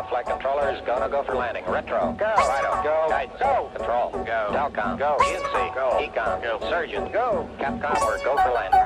Now, flight controllers, gonna go for landing. Retro. Go. Fido. Go. Guidance. Go. Control. Go. Telcom. Go. ENC. Go. Econ. Go. Surgeon. Go. Capcom, we're go for landing.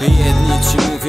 Jedni ci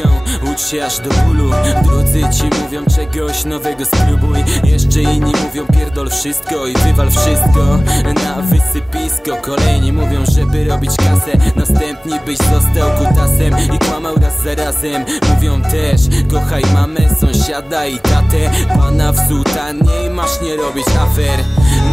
ucz się aż do bólu. Drudzy ci mówią, czegoś nowego spróbuj. Jeszcze inni mówią, pierdol wszystko i wywal wszystko Na wysypisko. Kolejni mówią, żeby robić kasę. Następni byś został kutasem I kłamał raz za razem. Mówią też, kochaj mamę, sąsiada i tatę. Pana w sutannie masz nie robić afer.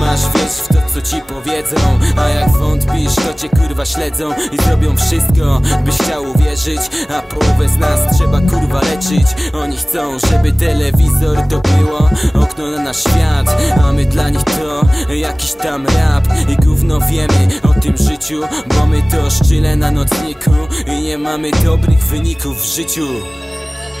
Masz wierzyć w to, co ci powiedzą. A jak wątpisz, to cię kurwa śledzą I zrobią wszystko, byś chciał uwierzyć. A połowę z nas trzeba kurwa leczyć. Oni chcą, żeby telewizor to było Okno na nasz świat. A my dla nich to jakiś tam rap. I gówno wiemy o tym życiu Bo my to szczyle na nocniku I nie mamy dobrych wyników w życiu.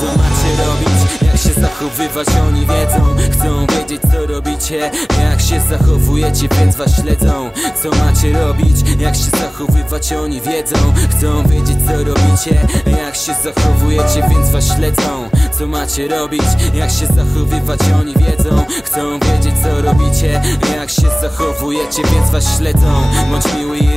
Co macie robić, się zachowywać oni wiedzą Chcą wiedzieć co jak się zachowujecie więc was śledzą. Co macie robić, jak się zachowywać oni wiedzą. Chcą wiedzieć co robicie, jak się zachowujecie więc was śledzą. Co macie robić, jak się zachowywać oni wiedzą. Chcą wiedzieć co robicie, jak się zachowujecie więc was śledzą. Bądź miły i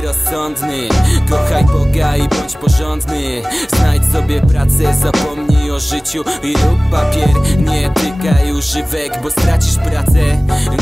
rozsądny, kochaj Boga i bądź porządny. Znajdź sobie pracę, zapomnij o życiu i rób papier. Nie tykaj używek, bo stracisz pracę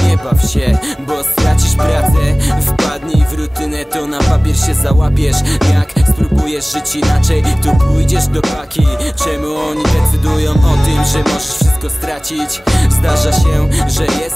Nie baw się, bo stracisz pracę. Wpadnij w rutynę, to na papier się załapiesz. Jak spróbujesz żyć inaczej, to pójdziesz do paki Czemu oni decydują o tym, że możesz wszystko stracić? Zdarza się, że zbyt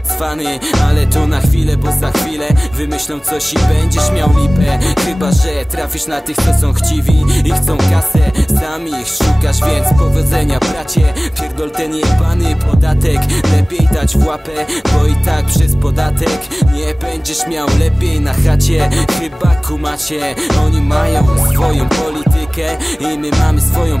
cwany Ale to na chwilę, bo za chwilę Wymyślą coś i będziesz miał lipę. Chyba, że trafisz na tych, co są chciwi I chcą kasę, sami ich szukasz Więc powodzenia bracie. Pierdol ten jebany podatek Lepiej dać w łapę, bo i tak przez podatek Nie będziesz miał lepiej na chacie. Chyba kumacie Oni mają swoją politykę I my mamy swoją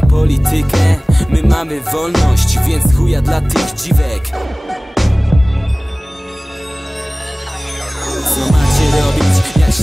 politykę. My mamy wolność, więc chuja dla tych dziwek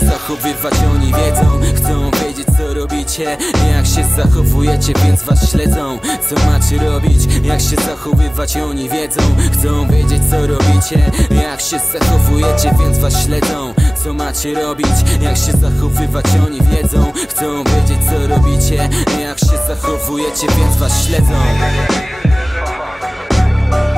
się zachowywać oni wiedzą Chcą wiedzieć co robicie, jak się zachowujecie więc was śledzą Co macie robić, jak się zachowywać oni wiedzą Chcą wiedzieć co robicie, jak się zachowujecie więc was śledzą Co macie robić, jak się zachowywać oni wiedzą Chcą wiedzieć co robicie, jak się zachowujecie więc was śledzą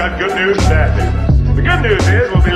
got good news and bad news. The good news is we'll be